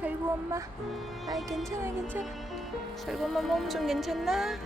살구 엄마. 아이 괜찮아 괜찮아. 살구 엄마 몸 좀 괜찮나?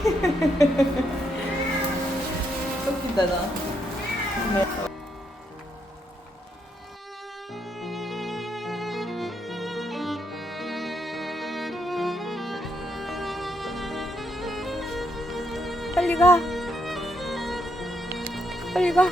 웃긴다 나. 빨리 가. 빨리 가.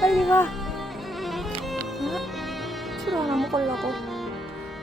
빨리 가. 어? 술 하나 먹으려고.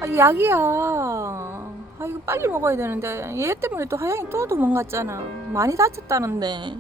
아, 약이야. 아, 이거 빨리 먹어야 되는데. 얘 때문에 또 하영이 또 도망갔잖아. 많이 다쳤다는데.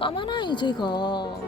까만 아이, 제가.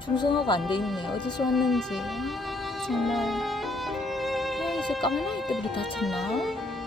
중성화가 안 돼 있네. 어디서 왔는지. 아, 정말. 하영이 저 까만 아이 때문에 다쳤나?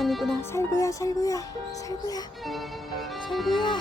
아니구나. 살구야, 살구야, 살구야, 살구야,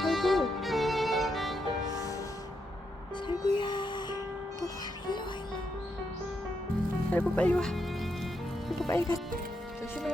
살구, 살구야. 또 와, 일로 와, 일로. 살구 빨리 와. 살구 빨리 가. 조심해.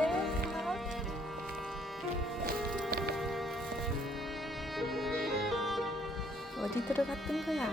어디 들어갔던 거야?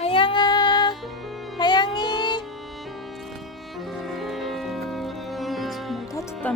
하양아, 하양이. 저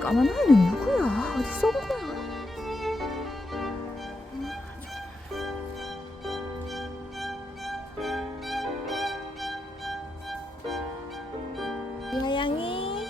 까만 아이는 누구야? 어디 쏜 거야? 이 하양이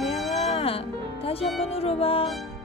하양아 다시 한번 울어봐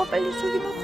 먹어 빨리 저기 먹어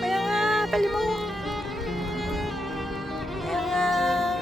하양아 빨리 먹어 하양아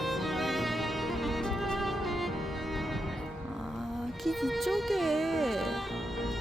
아, 기 뒤쪽에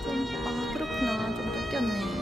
좀, 아, 그렇구나. 좀 뺏겼네.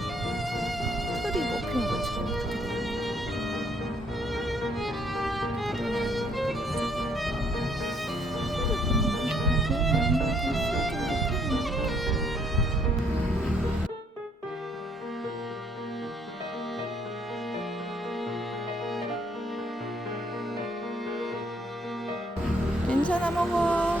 괜찮아 먹어.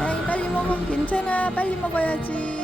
아이 빨리 먹어. 괜찮아. 빨리 먹어야지.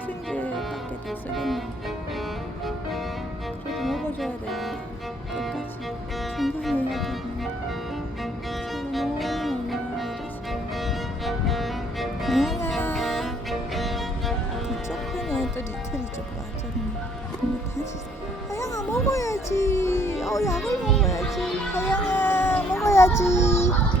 하양아 먹어야지.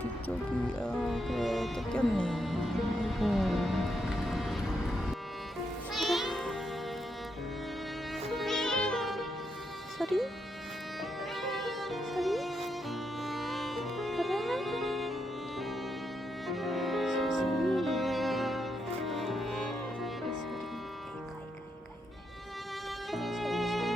뒤쪽이 어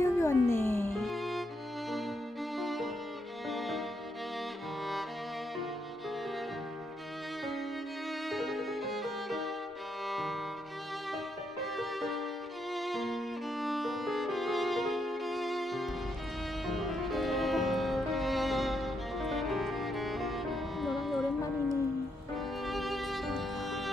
여기 왔네.